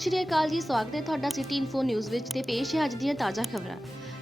ਸ਼੍ਰੀ ਅਕਾਲ ਜੀ, ਸਵਾਗਤ ਹੈ ਤੁਹਾਡਾ ਸਿਟੀ ਇਨਫੋ ਨਿਊਜ਼ ਵਿੱਚ ਤੇ ਪੇਸ਼ ਹੈ ਅੱਜ ਦੀਆਂ ਤਾਜ਼ਾ ਖਬਰਾਂ।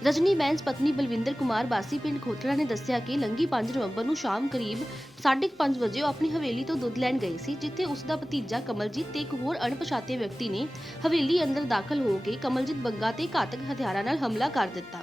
ਰਜਨੀ ਬੈਂਸ ਪਤਨੀ ਬਲਵਿੰਦਰ ਕੁਮਾਰ ਬਾਸੀ ਪਿੰਡ ਖੋਤੜਾ ਨੇ ਦੱਸਿਆ ਕਿ ਲੰਗੀ 5 ਨਵੰਬਰ ਨੂੰ ਸ਼ਾਮ ਕਰੀਬ 5:30 ਵਜੇ ਉਹ ਆਪਣੀ ਹਵੇਲੀ ਤੋਂ ਦੁੱਧ ਲੈਣ ਗਈ ਸੀ, ਜਿੱਥੇ ਉਸ ਦਾ ਭਤੀਜਾ ਕਮਲਜੀਤ ਤੇ ਇੱਕ ਹੋਰ ਅਣਪਛਾਤੇ ਵਿਅਕਤੀ ਨੇ ਹਵੇਲੀ ਅੰਦਰ ਦਾਖਲ ਹੋ ਕੇ ਕਮਲਜੀਤ ਬੰਗਾ ਤੇ ਘਾਤਕ ਹਥਿਆਰਾਂ ਨਾਲ ਹਮਲਾ ਕਰ ਦਿੱਤਾ।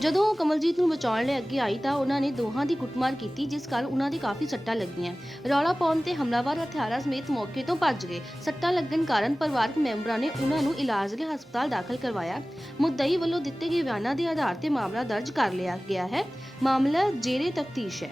ਜਦੋਂ ਉਹ ਕਮਲਜੀਤ ਨੂੰ ਬਚਾਉਣ ਲਈ ਅੱਗੇ ਆਈ ਤਾਂ ਉਹਨਾਂ ਨੇ ਦੋਹਾਂ ਦੀ ਕੁੱਟਮਾਰ ਕੀਤੀ, ਜਿਸ ਕਾਰਨ ਉਹਨਾਂ ਦੀ ਕਾਫੀ ਸੱਟਾਂ ਲੱਗੀਆਂ। ਰੌਲਾ ਪਾਉਣ ਤੇ ਹਮਲਾਵਰ ਹਥਿਆਰਾਂ ਸਮੇਤ ਮੌਕੇ ਤੋਂ ਭੱਜ ਗਏ। ਸੱਟਾਂ ਲੱਗਣ ਕਾਰਨ ਪਰਿਵਾਰਕ ਮੈਂਬਰਾਂ ਨੇ ਉਹਨਾਂ ਨੂੰ ਇਲਾਜ ਲਈ ਹਸਪਤਾਲ ਦਾਖਲ ਕਰਵਾਇਆ। ਮੁੱਦਈ ਵੱਲੋਂ ਦਿੱਤੇ ਗਏ ਬਿਆਨਾਂ ਦੇ ਆਧਾਰ ਤੇ ਮਾਮਲਾ ਦਰਜ ਕਰ ਲਿਆ ਗਿਆ ਹੈ। ਮਾਮਲਾ ਜੇਰੇ ਤਫਤੀਸ਼ ਹੈ।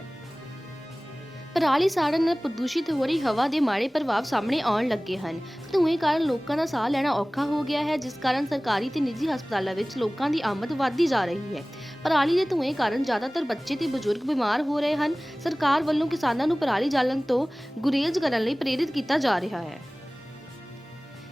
ਪਰਾਲੀ ਸਾੜਨ ਨਾਲ ਪ੍ਰਦੂਸ਼ਿਤ ਹੋ ਰਹੀ ਹਵਾ ਦੇ ਮਾੜੇ ਪ੍ਰਭਾਵ ਸਾਹਮਣੇ ਆਉਣ ਲੱਗੇ ਹਨ। ਧੂਏ ਕਾਰਨ ਲੋਕਾਂ ਦਾ ਸਾਹ ਲੈਣਾ ਔਖਾ ਹੋ ਗਿਆ ਹੈ, ਜਿਸ ਕਾਰਨ ਸਰਕਾਰੀ ਤੇ ਨਿੱਜੀ ਹਸਪਤਾਲਾਂ ਵਿੱਚ ਲੋਕਾਂ ਦੀ ਆਮਦ ਵਧਦੀ ਜਾ ਰਹੀ ਹੈ। ਪਰਾਲੀ ਦੇ ਧੂਏ ਕਾਰਨ ਜ਼ਿਆਦਾਤਰ ਬੱਚੇ ਤੇ ਬਜ਼ੁਰਗ ਬਿਮਾਰ ਹੋ ਰਹੇ ਹਨ। ਸਰਕਾਰ ਵੱਲੋਂ ਕਿਸਾਨਾਂ ਨੂੰ ਪਰਾਲੀ ਜਾਲਣ ਤੋਂ ਗੁਰੇਜ਼ ਕਰਨ ਲਈ ਪ੍ਰੇਰਿਤ ਕੀਤਾ ਜਾ ਰਿਹਾ ਹੈ।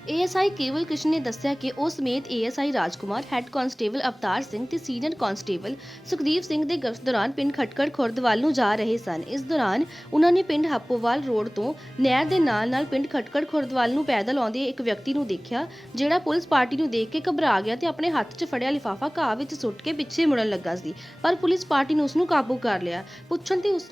ਏਐਸਆਈ ਕੇਵਲ ਕ੍ਰਿਸ਼ਨ ਨੇ ਦੱਸਿਆ ਕਿ ਉਹ ਸਮੇਤ ASI Rajkumar, head constable Avtar Singh ਤੇ ਸੀਨੀਅਰ ਕਾਂਸਟੇਬਲ ਸੁਖਦੀਪ ਸਿੰਘ ਦੇ ਗਸ਼ਤ ਦੌਰਾਨ ਪਿੰਡ ਖਟਕੜ ਖੁਰਦ ਨੂੰ ਜਾ ਰਹੇ ਸਨ। ਇਸ ਦੌਰਾਨ ਉਹਨਾਂ ਨੇ ਪਿੰਡ ਹੱਪੋਵਾਲ ਰੋਡ ਤੋਂ ਨਹਿਰ ਦੇ ਨਾਲ ਨਾਲ ਪਿੰਡ ਖਟਕੜ ਖੁਰਦ ਨੂੰ ਪੈਦਲ ਆਉਂਦੇ ਇੱਕ ਵਿਅਕਤੀ ਨੂੰ ਦੇਖਿਆ, ਜਿਹੜਾ ਪੁਲਿਸ ਪਾਰਟੀ ਨੂੰ ਦੇਖ ਕੇ ਘਬਰਾ ਗਿਆ ਤੇ ਆਪਣੇ ਹੱਥ 'ਚ ਫੜਿਆ ਲਿਫਾਫਾ ਘਾਹ ਵਿੱਚ ਸੁੱਟ ਕੇ ਪਿੱਛੇ ਮੁੜਨ ਲੱਗਾ ਸੀ। ਪਰ ਪੁਲਿਸ ਪਾਰਟੀ ਨੇ ਉਸ ਨੂੰ ਕਾਬੂ ਕਰ ਲਿਆ। ਪੁੱਛਣ ਤੇ ਉਸ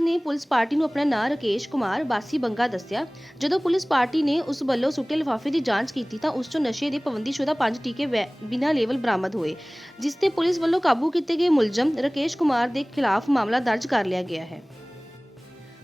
ਨੇ ਪੁਲਿਸ ਪਾਰਟੀ ਨੂੰ ਆਪਣਾ ਨਾਂ ਰਕੇਸ਼ ਕੁਮਾਰ ਬਾਸੀ ਬੰਗਾ ਦੱਸਿਆ। ਜਦੋਂ ਪੁਲਿਸ ਪਾਰਟੀ ਨੇ ਉਸ ਵੱਲੋਂ ਸੁੱਟੇ ਲਿਫਾਫੇ ਦੀ ਜਾਂਚ ਕੀਤੀ ਤਾਂ ਉਸ 'ਚੋਂ ਨਸ਼ੇ ਦੇ ਪਾਬੰਦੀਸ਼ੁਦਾ ਪੰਜ ਟੀਕੇ ਵੈ- ਬਿਨਾਂ ਲੇਬਲ ਬਰਾਮਦ ਹੋਏ, ਜਿਸ ਤੇ ਪੁਲਿਸ ਵੱਲੋਂ ਕਾਬੂ ਕੀਤੇ ਗਏ ਮੁਲਜ਼ਮ ਰਕੇਸ਼ ਕੁਮਾਰ ਦੇ ਖਿਲਾਫ ਮਾਮਲਾ ਦਰਜ ਕਰ ਲਿਆ ਗਿਆ ਹੈ।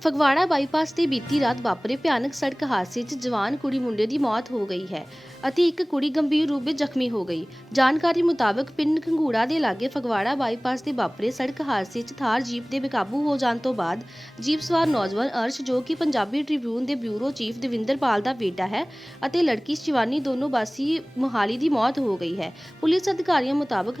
ਫਗਵਾੜਾ ਬਾਈਪਾਸ ਤੇ ਬੀਤੀ ਰਾਤ ਵਾਪਰੇ ਭਿਆਨਕ ਸੜਕ ਹਾਦਸੇ 'ਚ ਜਵਾਨ ਕੁੜੀ ਮੁੰਡੇ ਦੀ ਮੌਤ ਹੋ ਗਈ ਹੈ ਅਤੇ ਇੱਕ ਕੁੜੀ ਗੰਭੀਰ ਰੂਪ ਵਿੱਚ ਜ਼ਖਮੀ ਹੋ ਗਈ। ਜਾਣਕਾਰੀ ਮੁਤਾਬਕ ਪਿੰਡ ਖੰਗੂੜਾ ਦੇ ਲਾਗੇ ਫਗਵਾੜਾ ਬਾਈਪਾਸ ਤੇ ਵਾਪਰੇ ਸੜਕ ਹਾਦਸੇ 'ਚ ਥਾਰ ਜੀਪ ਦੇ ਬੇਕਾਬੂ ਹੋ ਜਾਣ ਤੋਂ ਬਾਅਦ ਜੀਪ ਸਵਾਰ ਨੌਜਵਾਨ ਅਰਸ਼ ਜੋ ਕਿ ਪੰਜਾਬੀ ਟ੍ਰਿਬਿਊਨ ਦੇ ਬਿਊਰੋ ਚੀਫ ਦਵਿੰਦਰਪਾਲ ਦਾ ਬੇਟਾ ਹੈ ਅਤੇ ਲੜਕੀ ਸ਼ਿਵਾਨੀ ਦੋਨੋਂ ਬਾਸੀ ਮੁਹਾਲੀ ਦੀ ਮੌਤ ਹੋ ਗਈ ਹੈ। ਪੁਲਿਸ ਅਧਿਕਾਰੀਆਂ ਮੁਤਾਬਕ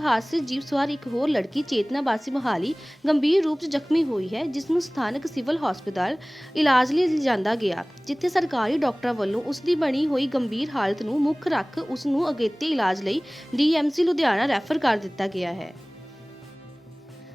ਹਾਦਸੇ ਜੀਪ ਸਵਾਰ ਇੱਕ ਹੋਰ ਲੜਕੀ ਚੇਤਨਾ ਬਾਸੀ ਮੁਹਾਲੀ ਗੰਭੀਰ ਰੂਪ 'ਚ ਜ਼ਖਮੀ ਹੋਈ ਹੈ ਜਿਸ ਨੂੰ ਸਥਾਨਕ ਸਿਵਲ ਹਸਪਤਾਲ ਇਲਾਜ ਲਈ ਲਿਜਾਂਦਾ ਗਿਆ, ਜਿੱਥੇ ਸਰਕਾਰੀ ਡਾਕਟਰਾਂ ਵੱਲੋਂ ਉਸ ਦੀ ਬਣੀ ਹੋਈ ਗੰਭੀਰ ਹਾਲਤ ਨੂੰ ਮੁੱਖ ਰੱਖ ਉਸ ਨੂੰ ਅਗੇਤੇ ਇਲਾਜ ਲਈ ਡੀਐਮਸੀ ਲੁਧਿਆਣਾ ਰੈਫਰ ਕਰ ਦਿੱਤਾ ਗਿਆ ਹੈ।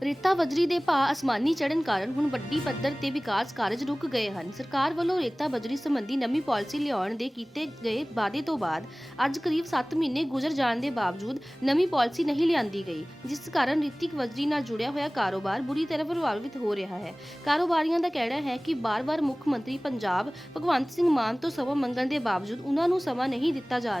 ਰੇਤਾ ਬਜਰੀ ਦੇ ਭਾਅ ਅਸਮਾਨੀ ਚੜ੍ਹਨ ਕਾਰਨ ਹੁਣ ਵੱਡੀ ਪੱਧਰ ਤੇ ਵਿਕਾਸ ਕਾਰਜ ਰੁਕ ਗਏ ਹਨ। ਸਰਕਾਰ ਵੱਲੋਂ ਰੇਤਾ ਬਜਰੀ ਸੰਬੰਧੀ ਨਵੀਂ ਪਾਲਿਸੀ ਲਿਆਉਣ ਦੇ ਕੀਤੇ ਗਏ ਵਾਅਦੇ ਤੋਂ ਬਾਅਦ ਅੱਜ ਕਰੀਬ 7 ਮਹੀਨੇ ਗੁਜ਼ਰ ਜਾਣ ਦੇ ਬਾਵਜੂਦ ਨਵੀਂ ਪਾਲਿਸੀ ਨਹੀਂ ਲਿਆਂਦੀ ਗਈ, ਜਿਸ ਕਾਰਨ ਰੀਤਿਕ ਬਜਰੀ ਨਾਲ ਜੁੜਿਆ ਹੋਇਆ ਕਾਰੋਬਾਰ ਬੁਰੀ ਤਰ੍ਹਾਂ ਪ੍ਰਭਾਵਿਤ ਹੋ ਰਿਹਾ ਹੈ। ਕਾਰੋਬਾਰੀਆਂ ਦਾ ਕਹਿਣਾ ਹੈ ਕਿ ਬਾਰ-ਬਾਰ ਮੁੱਖ ਮੰਤਰੀ ਪੰਜਾਬ ਭਗਵੰਤ ਸਿੰਘ ਮਾਨ ਤੋਂ ਸਮਾਂ ਮੰਗਣ ਦੇ ਬਾਵਜੂਦ ਉਹਨਾਂ ਨੂੰ ਸਮਾਂ ਨਹੀਂ ਦਿੱਤਾ ਜਾ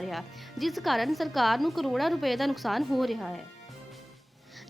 ਰਿਹਾ, ਜਿਸ ਕਾਰਨ ਸਰਕਾਰ ਨੂੰ ਕਰੋੜਾਂ ਰੁਪਏ ਦਾ ਨੁਕਸਾਨ ਹੋ ਰਿਹਾ ਹੈ।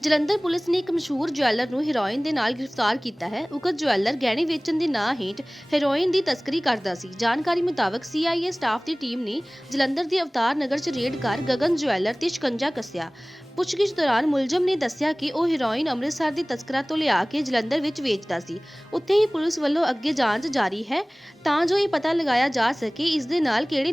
ਜਲੰਧਰ ਪੁਲਿਸ ਨੇ ਇੱਕ ਮਸ਼ਹੂਰ ਜੁਐਲਰ ਨੂੰ ਹੈਰੋਇਨ ਦੇ ਨਾਲ ਗ੍ਰਿਫਤਾਰ ਕੀਤਾ ਹੈ। ਉਕਤ ਜੁਐਲਰ ਗਹਿਣੇ ਵੇਚਣ ਦੇ ਨਾਂ ਹੇਠ ਹੈਰੋਇਨ ਦੀ ਤਸਕਰੀ ਕਰਦਾ ਸੀ। ਜਾਣਕਾਰੀ ਮੁਤਾਬਕ ਸੀਆਈਏ ਸਟਾਫ ਦੀ ਟੀਮ ਨੇ ਜਲੰਧਰ ਦੇ ਅਵਤਾਰ ਨਗਰ 'ਚ ਰੇਡ ਕਰ ਗਗਨ ਜੁਐਲਰ ਤੇ ਸ਼ਿਕੰਜਾ ਕੱਸਿਆ। ਪੁੱਛਗਿੱਛ ਦੌਰਾਨ ਮੁਲਜ਼ਮ ਨੇ ਦੱਸਿਆ ਕਿ ਉਹ ਹੈਰੋਇਨ ਅੰਮ੍ਰਿਤਸਰ ਦੇ ਤਸਕਰਾਂ ਤੋਂ ਲਿਆ ਕੇ ਜਲੰਧਰ ਵਿੱਚ ਵੇਚਦਾ ਸੀ। ਉੱਥੇ ਹੀ ਪੁਲਿਸ ਵੱਲੋਂ ਅੱਗੇ ਜਾਂਚ ਜਾਰੀ ਹੈ ਤਾਂ ਜੋ ਇਹ ਪਤਾ ਲਗਾਇਆ ਜਾ ਸਕੇ ਇਸ ਦੇ ਨਾਲ ਕਿਹੜੇ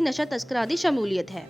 ਨਸ਼ਾ ਤਸਕਰਾਂ ਦੀ ਸ਼ਮੂਲੀਅਤ ਹੈ।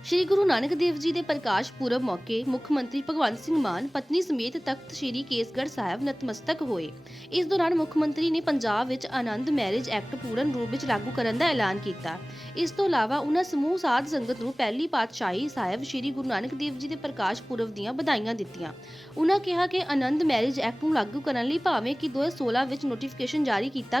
ਸ਼੍ਰੀ ਗੁਰੂ ਨਾਨਕ ਦੇਵ ਜੀ ਦੇ ਪ੍ਰਕਾਸ਼ ਪੁਰਬ ਮੌਕੇ ਮੁੱਖ ਮੰਤਰੀ ਭਗਵੰਤ ਸਿੰਘ ਮਾਨ ਪਤਨੀ ਸਮੇਤ ਤਖਤ ਸ੍ਰੀ ਕੇਸਗੜ੍ਹ ਸਾਹਿਬ ਨਤਮਸਤਕ ਹੋਏ। ਇਸ ਦੌਰਾਨ ਮੁੱਖ ਮੰਤਰੀ ਨੇ ਪੰਜਾਬ ਵਿੱਚ ਆਨੰਦ ਮੈਰਿਜ ਐਕਟ ਪੂਰਨ ਰੂਪ ਵਿੱਚ ਲਾਗੂ ਕਰਨ ਦਾ ਐਲਾਨ ਕੀਤਾ। ਇਸ ਤੋਂ ਇਲਾਵਾ ਉਹਨਾਂ ਸਮੂਹ ਸਾਧ ਸੰਗਤ ਨੂੰ ਪਹਿਲੀ ਪਾਤਸ਼ਾਹੀ ਸਾਹਿਬ ਸ਼੍ਰੀ ਗੁਰੂ ਨਾਨਕ ਦੇਵ ਜੀ ਦੇ ਪ੍ਰਕਾਸ਼ ਪੁਰਬ ਦੀਆਂ ਵਧਾਈਆਂ ਦਿੱਤੀਆਂ। ਉਹਨਾਂ ਕਿਹਾ ਕਿ ਆਨੰਦ ਮੈਰਿਜ ਐਕਟ ਨੂੰ ਲਾਗੂ ਕਰਨ ਲਈ ਭਾਵੇਂ ਕਿ 2016 ਵਿੱਚ ਨੋਟੀਫਿਕੇਸ਼ਨ ਜਾਰੀ ਕੀਤਾ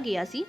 ਗਿਆ ਸੀ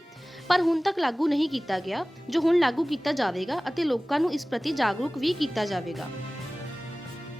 ਪਰ ਹੁਣ ਤੱਕ ਲਾਗੂ ਨਹੀਂ ਕੀਤਾ ਗਿਆ, ਜੋ ਹੁਣ ਲਾਗੂ ਕੀਤਾ ਜਾਵੇਗਾ ਅਤੇ ਲੋਕਾਂ ਨੂੰ ਇਸ ਪ੍ਰਤੀ ਜਾਗਰੂਕ ਵੀ ਕੀਤਾ ਜਾਵੇਗਾ।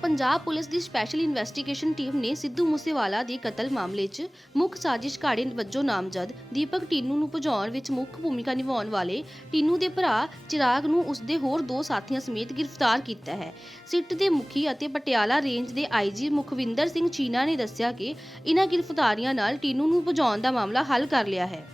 ਪੰਜਾਬ ਪੁਲਿਸ ਦੀ ਸਪੈਸ਼ਲ ਇਨਵੈਸਟੀਗੇਸ਼ਨ ਟੀਮ ਨੇ ਸਿੱਧੂ ਮੂਸੇਵਾਲਾ ਦੇ ਕਤਲ ਮਾਮਲੇ 'ਚ ਮੁੱਖ ਸਾਜ਼ਿਸ਼ ਘਾੜੇ ਵਜੋਂ ਨਾਮਜ਼ਦ ਦੀਪਕ ਟੀਨੂ ਨੂੰ ਭਜਾਉਣ ਵਿੱਚ ਮੁੱਖ ਭੂਮਿਕਾ ਨਿਭਾਉਣ ਵਾਲੇ ਟੀਨੂ ਦੇ ਭਰਾ ਚਿਰਾਗ ਨੂੰ ਉਸਦੇ ਹੋਰ ਦੋ ਸਾਥੀਆਂ ਸਮੇਤ ਗ੍ਰਿਫਤਾਰ ਕੀਤਾ ਹੈ। ਸਿੱਟ ਦੇ ਮੁਖੀ ਅਤੇ ਪਟਿਆਲਾ ਰੇਂਜ ਦੇ ਆਈਜੀ ਮੁਖਵਿੰਦਰ ਸਿੰਘ ਚੀਨਾ ਨੇ ਦੱਸਿਆ ਕਿ ਇਨ੍ਹਾਂ ਗ੍ਰਿਫਤਾਰੀਆਂ ਨਾਲ ਟੀਨੂ ਨੂੰ ਭਜਾਉਣ ਦਾ ਮਾਮਲਾ ਹੱਲ ਕਰ ਲਿਆ ਹੈ।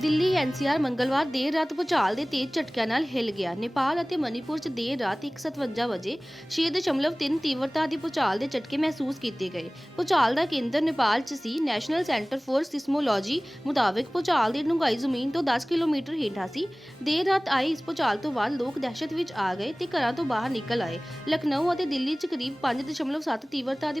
ਦਿੱਲੀ ਐਨਸੀਆਰ ਮੰਗਲਵਾਰ ਦੇਰ ਰਾਤ ਭੁਚਾਲ ਦੇ ਤੇਜ਼ ਝਟਕਿਆਂ ਨਾਲ ਹਿੱਲ ਗਿਆ। ਨੇਪਾਲ ਅਤੇ ਮਨੀਪੁਰ 'ਚ ਦੇਰ ਰਾਤ 1:57 ਵਜੇ 6.3 ਤੀਵਰਤਾ ਦੀ ਭੁਚਾਲ ਦੇ ਝਟਕੇ ਮਹਿਸੂਸ ਕੀਤੇ ਗਏ। ਭੁਚਾਲ ਦਾ ਕੇਂਦਰ ਨੇਪਾਲ 'ਚ ਸੀ। ਨੈਸ਼ਨਲ ਸੈਂਟਰ ਫੋਰ ਸਿਸਮੋਲੋਜੀ ਮੁਤਾਬਕ ਭੁਚਾਲ ਦੀ ਡੂੰਘਾਈ ਜ਼ਮੀਨ ਤੋਂ 10 ਕਿਲੋਮੀਟਰ ਹੇਠਾਂ ਸੀ। ਦੇਰ ਰਾਤ ਆਈ ਇਸ ਭੁਚਾਲ ਤੋਂ ਬਾਅਦ ਲੋਕ ਦਹਿਸ਼ਤ ਵਿੱਚ ਆ ਗਏ ਤੇ ਘਰਾਂ ਤੋਂ ਬਾਹਰ ਨਿਕਲ ਆਏ। ਲਖਨਊ ਅਤੇ ਦਿੱਲੀ 'ਚ ਕਰੀਬ 5.7 ਤੀਵਰਤਾ ਦੀ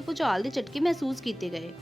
ਭੁਚਾਲ ਦੇ ਝਟਕੇ ਮਹਿਸੂਸ ਕੀਤੇ ਗਏ।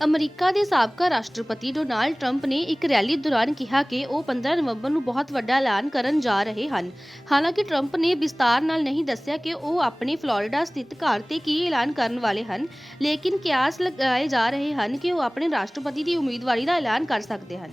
ਅਮਰੀਕਾ ਦੇ ਸਾਬਕਾ ਰਾਸ਼ਟਰਪਤੀ ਡੋਨਾਲਡ ਟਰੰਪ ਨੇ ਇੱਕ ਰੈਲੀ ਦੌਰਾਨ ਕਿਹਾ ਕਿ ਉਹ 15 ਨਵੰਬਰ ਨੂੰ ਬਹੁਤ ਵੱਡਾ ਐਲਾਨ ਕਰਨ ਜਾ ਰਹੇ ਹਨ। ਹਾਲਾਂਕਿ ਟਰੰਪ ਨੇ ਵਿਸਤਾਰ ਨਾਲ ਨਹੀਂ ਦੱਸਿਆ ਕਿ ਉਹ ਆਪਣੇ ਫਲੋਰੀਡਾ ਸਥਿਤ ਘਰ ਤੇ ਕੀ ਐਲਾਨ ਕਰਨ ਵਾਲੇ ਹਨ, ਲੇਕਿਨ ਕਿਆਸ ਲਗਾਏ ਜਾ ਰਹੇ ਹਨ ਕਿ ਉਹ ਆਪਣੇ ਰਾਸ਼ਟਰਪਤੀ ਦੀ ਉਮੀਦਵਾਰੀ ਦਾ ਐਲਾਨ ਕਰ ਸਕਦੇ ਹਨ।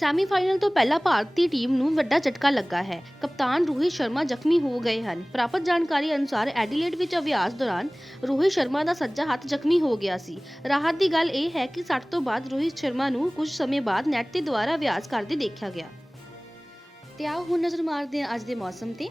ਸੈਮੀਫਾਈਨਲ ਤੋਂ ਪਹਿਲਾਂ ਭਾਰਤੀ ਟੀਮ ਨੂੰ ਵੱਡਾ ਝਟਕਾ ਲੱਗਾ ਹੈ। ਕਪਤਾਨ ਰੋਹਿਤ ਸ਼ਰਮਾ ਜ਼ਖਮੀ ਹੋ ਗਏ ਹਨ। ਪ੍ਰਾਪਤ ਜਾਣਕਾਰੀ ਅਨੁਸਾਰ ਐਡੀਲੇਡ ਵਿੱਚ ਅਭਿਆਸ ਦੌਰਾਨ ਰੋਹਿਤ ਸ਼ਰਮਾ ਦਾ ਸੱਜਾ ਹੱਥ ਜ਼ਖਮੀ ਹੋ ਗਿਆ ਸੀ। ਰਾਹਤ ਦੀ ਗੱਲ ਇਹ ਹੈ ਕਿ ਸੱਟ ਤੋਂ ਬਾਅਦ ਰੋਹਿਤ ਸ਼ਰਮਾ ਨੂੰ ਕੁਝ ਸਮੇਂ ਬਾਅਦ ਨੈਟ ਤੇ ਦੁਬਾਰਾ ਅਭਿਆਸ ਕਰਦੇ ਦੇਖਿਆ ਗਿਆ। ਤੇ ਆਓ ਹੁਣ ਨਜ਼ਰ ਮਾਰਦੇ ਹਾਂ ਅੱਜ ਦੇ ਮੌਸਮ ਤੇ।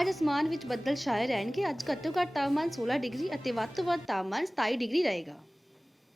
ਅੱਜ ਅਸਮਾਨ ਵਿੱਚ ਬੱਦਲ ਛਾਏ ਰਹਿਣਗੇ। ਅੱਜ ਘੱਟੋ ਘੱਟ ਤਾਪਮਾਨ 16 ਡਿਗਰੀ ਅਤੇ ਵੱਧ ਤੋਂ ਵੱਧ ਤਾਪਮਾਨ 27 ਡਿਗਰੀ ਰਹੇਗਾ।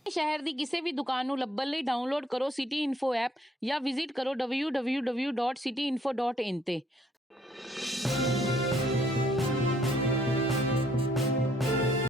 ਸ਼ਹਿਰ ਦੀ ਕਿਸੇ ਵੀ ਦੁਕਾਨ ਨੂੰ ਲੱਭਣ ਲਈ ਡਾਊਨਲੋਡ ਕਰੋ ਸਿਟੀ ਇਨਫੋ ਐਪ ਜਾਂ ਵਿਜ਼ਿਟ ਕਰੋ www.cityinfo.in ਤੇ।